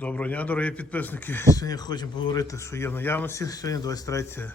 Доброго дня, дорогі підписники. Сьогодні хочемо поговорити, що є в наявності. Сьогодні 23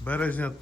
березня,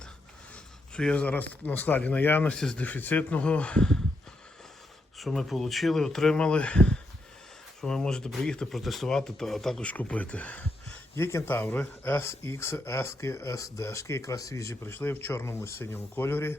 що є зараз на складі наявності з дефіцитного, що ми отримали, отримали, що ви можете приїхати протестувати, а також купити. Є кентаври SX, S, SD, якраз свіжі прийшли в чорному синьому кольорі.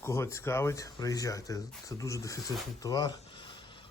Кого цікавить, приїжджайте. Це дуже дефіцитний товар.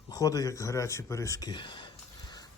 Виходить як гарячі пиріжки.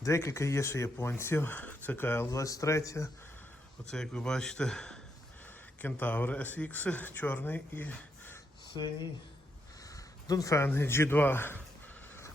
Декілька є ще японців. Це КЛ-23. Оце, як ви бачите, Кентавр SX, чорний і синій. Донфенги G2.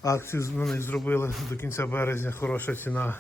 Акції на них зробили до кінця березня. Хороша ціна.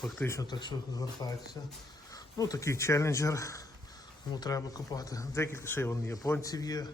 Фактично, так що звертайтеся. Ну, такий челленджер. Тому треба купати. Декілька ще вон, японців є.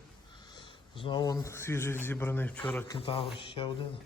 Знову вон, свіжий зібраний вчора кентавр ще один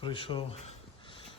прийшов.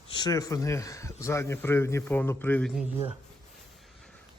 Шифинги задньопривідні, повнопривідні є.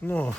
Ну,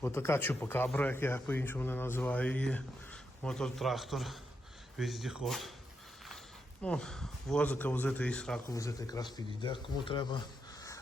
отака чупакабра, як я по-іншому не називаю її. Мотор-трактор, віздіход. Ну, возика возити і сраку возити якраз підійде, кому треба.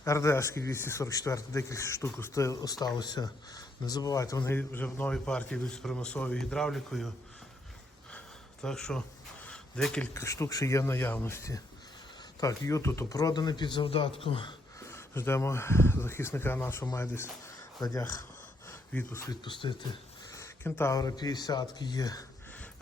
РДшки 244, декілька штук оста- осталося. Не забувайте, вони вже в новій партії йдуть з примусовою гідравлікою. Так що декілька штук ще є в наявності. Так, Юту то проданий під завдатком. Ждемо захисника нашого має десь на днях відпуск відпустити. Кентаври 50 є.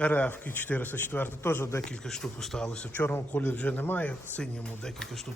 РФ 404 теж декілька штук осталося. В чорному кольорі вже немає, в синьому декілька штук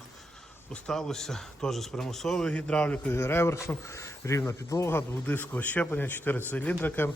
осталося. Теж з примусовою гідравлікою, реверсом, рівна підлога, дводискове щеплення, 4 циліндри КМ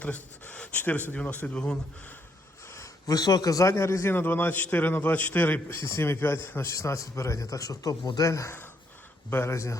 490 двигун. Висока задня резина 12,4 на 24 7,5 на 16 передня. Так що топ-модель березня.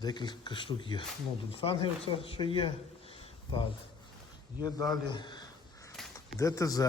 Декілька штук є. Ну, Дунфанги оце що є. Так. Є далі ДТЗ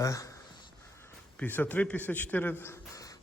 53-54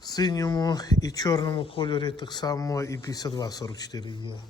в синьому і чорному кольорі, так само і 52-44 є.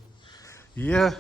Є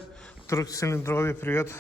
трьохциліндрові, привіт.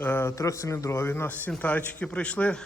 Е, Трьохциліндрові. У нас сінтайчики прийшли.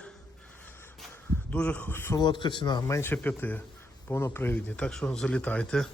Дуже солодка ціна, менше п'яти. Повнопривідні. Так що залітайте.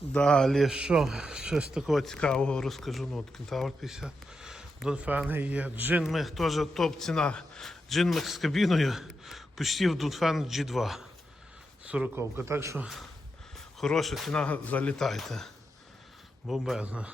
Далі, що щось такого цікавого розкажу. Ну, от Кентавр 50. Донфенги є. Джинмех теж топ ціна. Джинмех з кабіною. Почти в Донфен G2. Сороковка. Так що хороша ціна, залітайте. Бомбезна.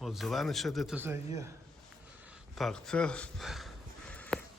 От зелений ще ДТЗ є. Так, це.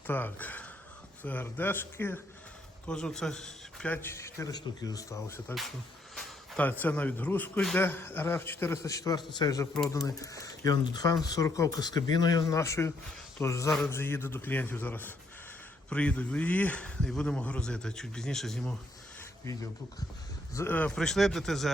Так. Це РДшки. Теж це 5-4 штуки залишилося. Так що так, це на відгрузку йде РФ 404, цей вже проданий. Йондфен 40 з кабіною нашою. Тож зараз вже їде до клієнтів. Зараз приїду її і будемо грузити. Чуть пізніше зніму відео. Е, Прийшли ДТЗ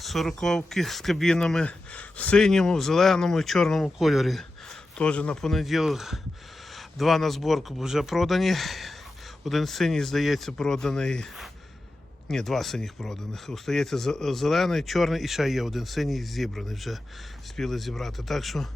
40 з кабінами в синьому, в зеленому і чорному кольорі. Теж на понеділок два на зборку вже продані. Один синій, здається, проданий. Ні, два синіх проданих. Остається зелений, чорний і ще є один синій зібраний, вже спіли зібрати. Так що,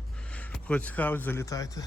хоч цікавить, залітайте,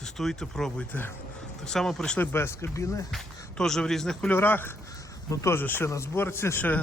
тестуйте, пробуйте. Так само прийшли без кабіни, теж в різних кольорах, ну теж ще на зборці, ще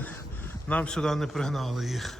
нам сюди не пригнали їх.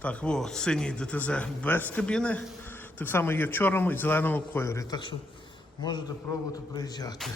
Так, о, синій ДТЗ без кабіни. Так само є в чорному і зеленому кольорі. Так що можете пробувати приїжджати.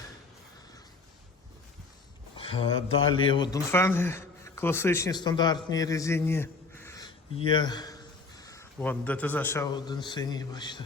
Е, Далі Донфенги, класичні стандартні резині. Є вон ДТЗ ще один синій, бачите.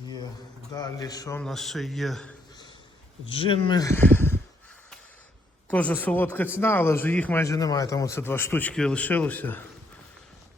Є. Далі що в нас ще є? Джинми. Теж солодка ціна, але вже їх майже немає. Там оце два штучки лишилося.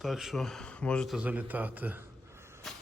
Так що можете залітати.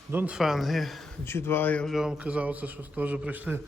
Донфенги G2, я вже вам казав, це щось теж прийшли.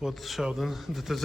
От ще один ДТЗ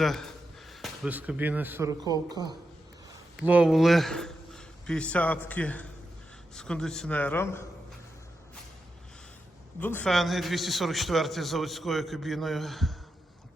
без кабіни 40 Ловили 50-ки з кондиціонером. Дунфенги 244 з заводською кабіною.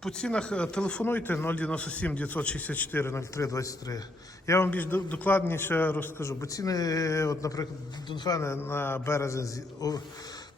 По цінах телефонуйте 097 964 03 23. Я вам більш докладніше розкажу. Бо ціни, от, наприклад, Дунфени на березень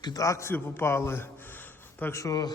під акцію попали. Так що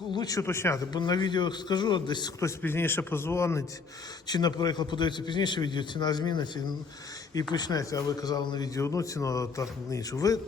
лучше уточняти, бо на відео скажу, десь хтось пізніше позвонить, чи, наприклад, подивиться пізніше відео, ціна зміниться і, і почнеться. А ви казали на відео одну ціну, а так іншу. Ви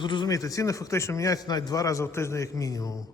зрозумієте, ціни фактично міняються навіть два рази в тиждень, як мінімум.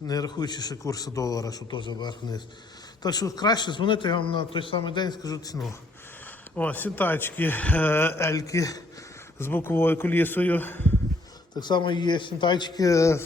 Не рахуючи ще курсу долара, що теж вверх-вниз. Так що краще дзвонити, я вам на той самий день скажу ціну. О, сінтачки, е, ельки з боковою колісою. Так само є сінтачки е,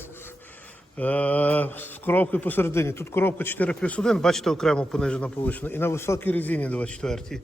з коробкою посередині. Тут коробка 4 плюс 1, бачите, окремо понижена повишена. І на високій резині 24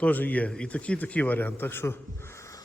теж є. І такий, такий варіант. Так що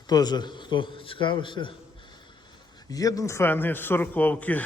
теж, хто цікавився. Є Донфенги 40-ки,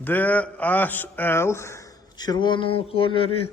DHL в червоному кольорі,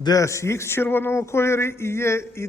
DSX в червоному кольорі і є і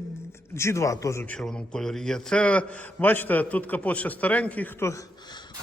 G2 теж в червоному кольорі є. Це, бачите, тут капот ще старенький, хто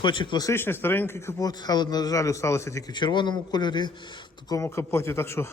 хоче класичний старенький капот, але, на жаль, залишилося тільки в червоному кольорі, в такому капоті. Так що,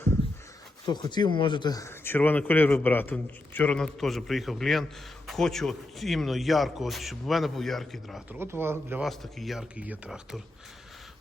хто хотів, можете червоний колір вибирати. Вчора на- теж приїхав клієнт. Хочу от іменно ярко, от, щоб в мене був яркий трактор. От для вас такий яркий є трактор.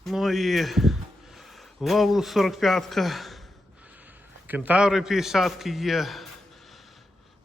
Ну і Ловл 45-ка, Кентаври 50 є.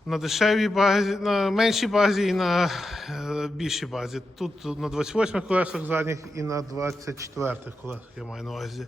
На дешевій базі, на меншій базі і на е, більшій базі. Тут на 28 колесах задніх і на 24 колесах я маю на увазі.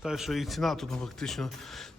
Так що і ціна тут ну, фактично.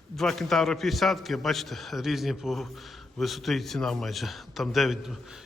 Два кентаври 50, бачите, різні по висоті і ціна майже. Там 9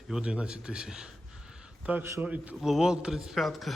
і 11 тисяч. Так що і Ловол 35.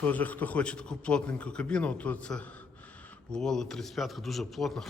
Теж хто хоче таку плотненьку кабіну, то це Ловол 35 дуже плотна,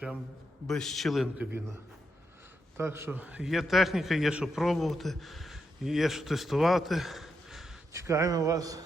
прям без щілин кабіна. Так що є техніка, є що пробувати, є що тестувати. Чекаємо вас.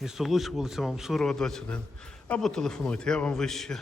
Місто Луцьк, вулиця Мамсурова, 21. Або телефонуйте, я вам вище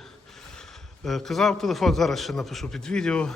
е, казав телефон, зараз ще напишу під відео.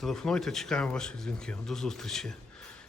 Телефонуйте, чекаємо ваших дзвінків. До зустрічі.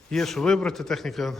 Є що вибрати, техніка,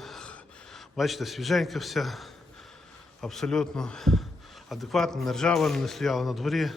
бачите, свіженька вся, абсолютно адекватна, не не стояла на дворі.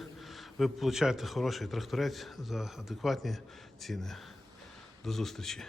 Ви получаєте хороший тракторець за адекватні ціни. До зустрічі.